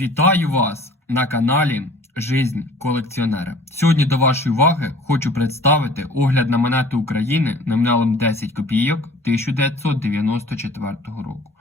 Вітаю вас на каналі Жизнь колекціонера. Сьогодні до вашої уваги хочу представити огляд на монети України номіналом 10 копійок 1994 року.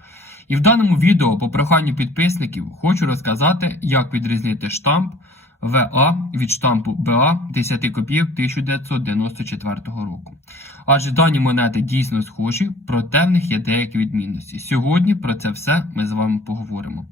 І в даному відео, по проханню підписників, хочу розказати, як відрізнити штамп ВА від штампу БА 10 копійок 1994 року. Адже дані монети дійсно схожі, проте в них є деякі відмінності. Сьогодні про це все ми з вами поговоримо.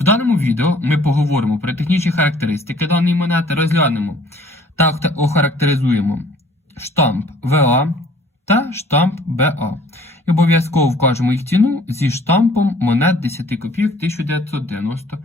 В даному відео ми поговоримо про технічні характеристики даної монети, розглянемо та охарактеризуємо штамп ВА та штамп БА. І обов'язково вкажемо їх ціну зі штампом монет 10 копійок 1994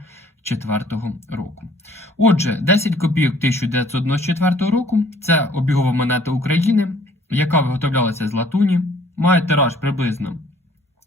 року. Отже, 10 копійок 1994 року це обігова монета України, яка виготовлялася з латуні, має тираж приблизно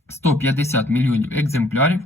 150 мільйонів екземплярів.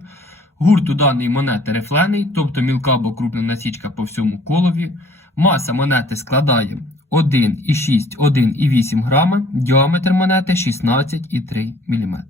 Гурт у даної монети рифлений, тобто мілка або крупна насічка по всьому колові. Маса монети складає 1,6, 1,8 грама, діаметр монети 16,3 мм.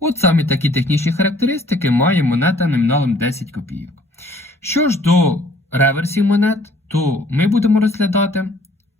От саме такі технічні характеристики має монета номіналом 10 копійок. Що ж до реверсів монет, то ми будемо розглядати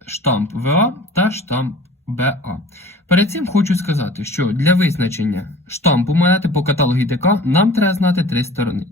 штамп ВА та штамп БА. Перед цим хочу сказати, що для визначення штампу монети по каталогу ДК нам треба знати три сторони: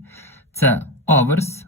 це аверс,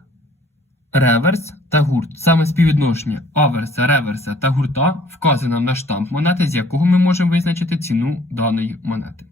реверс та гурт. Саме співвідношення аверса, реверса та гурта вказано на штамп монети, з якого ми можемо визначити ціну даної монети.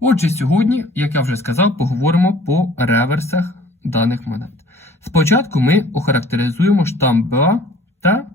Отже, сьогодні, як я вже сказав, поговоримо по реверсах даних монет. Спочатку ми охарактеризуємо штамп БА та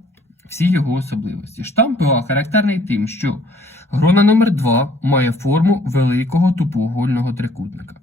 всі його особливості. Штамп БА характерний тим, що грона номер 2 має форму великого тупоугольного трикутника.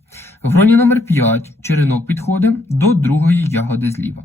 В гроні номер 5 черенок підходить до другої ягоди зліва.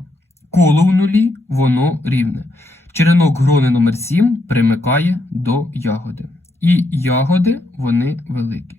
Коло у нулі воно рівне. Черенок грони номер 7 примикає до ягоди. І ягоди вони великі.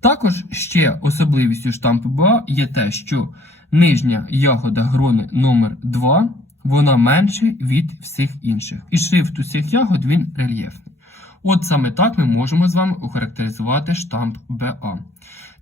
Також ще особливістю штампу БА є те, що нижня ягода грони номер 2 вона менше від всіх інших. І шрифт усіх ягод він рельєфний. От саме так ми можемо з вами охарактеризувати штамп БА.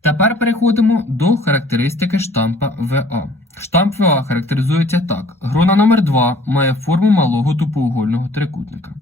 Тепер переходимо до характеристики штампа ВА. Штамп ВА характеризується так: грона номер 2 має форму малого тупоугольного трикутника.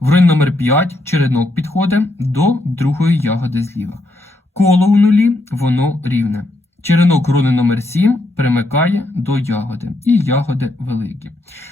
В гроні номер 5 черенок підходить до другої ягоди зліва. Коло у нулі воно рівне. Черенок руни номер 7 примикає до ягоди, і ягоди великі.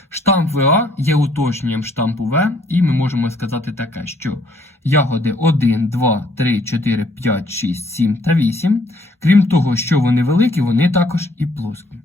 Штамп ВА є уточненням штампу В, і ми можемо сказати таке, що ягоди 1, 2, 3, 4, 5, 6, 7 та 8. Крім того, що вони великі, вони також і плоскі.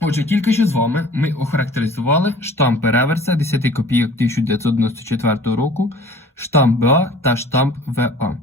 Отже, тільки що з вами ми охарактеризували штампи реверса 10 копійок 1994 року, штамп БА та штамп ВА.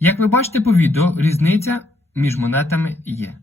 Як ви бачите по відео, різниця між монетами є.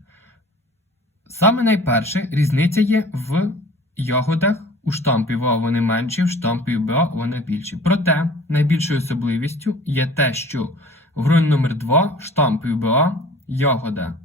Саме найперше різниця є в ягодах. У штампі ВА вони менші, в штампі БА вони більші. Проте найбільшою особливістю є те, що в гроні номер 2 в штампі БА ягода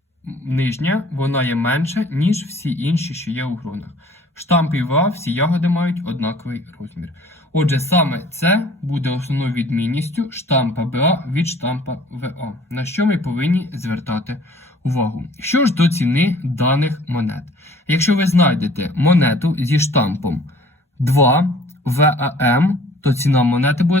нижня, вона є менша, ніж всі інші, що є у гронах. В штампі ВА всі ягоди мають однаковий розмір. Отже, саме це буде основною відмінністю штампа БА від штампа ВА, на що ми повинні звертати увагу. Що ж до ціни даних монет? Якщо ви знайдете монету зі штампом 2 ВАМ, то ціна монети буде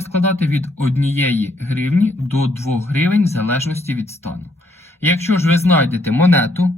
складати від 1 гривні до 2 гривень в залежності від стану. Якщо ж ви знайдете монету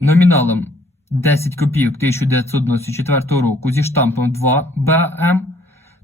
номіналом 10 копійок 1994 року зі штампом 2 БАМ,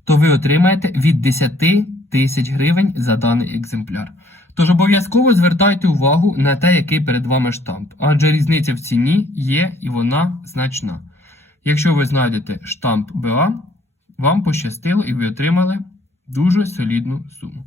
то ви отримаєте від 10 тисяч гривень за даний екземпляр. Тож обов'язково звертайте увагу на те, який перед вами штамп, адже різниця в ціні є і вона значна. Якщо ви знайдете штамп БА, вам пощастило і ви отримали дуже солідну суму.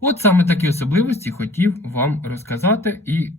От саме такі особливості хотів вам розказати і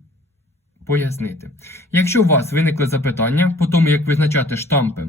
пояснити. Якщо у вас виникли запитання по тому, як визначати штампи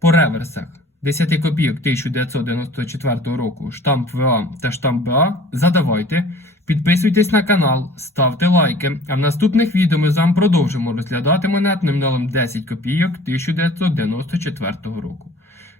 по реверсах 10 копійок 1994 року, штамп ВА та штамп БА, задавайте, підписуйтесь на канал, ставте лайки. А в наступних відео ми з вами продовжимо розглядати монет номіналом 10 копійок 1994 року.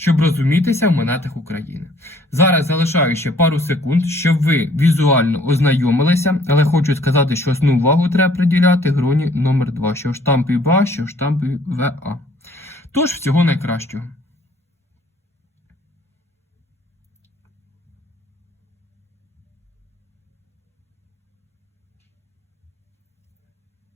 Щоб розумітися в монетах України. Зараз залишаю ще пару секунд, щоб ви візуально ознайомилися, але хочу сказати, що основну увагу треба приділяти гроні номер 2 що штампі БА, що штампі ВА. Тож всього найкращого.